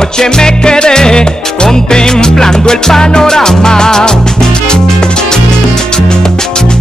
noche me quedé contemplando el panorama.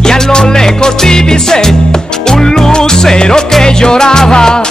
Y a lo lejos divisé un lucero que lloraba.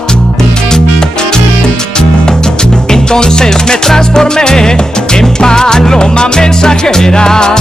Entonces me transformé en paloma mensajera.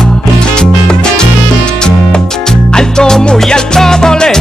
Alto, muy alto volé,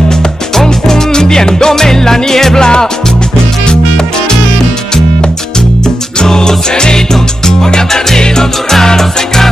confundiéndome en la niebla. Lucerito, porque ha perdido tus raros encantos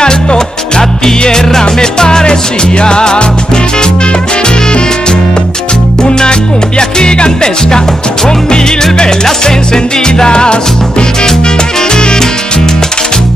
alto, la tierra me parecía una cumbia gigantesca con mil velas encendidas.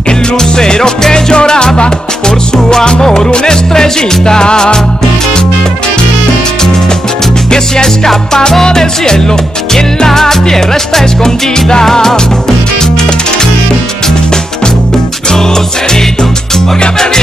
El lucero que lloraba por su amor una estrellita que se ha escapado del cielo y en la tierra está escondida. Porque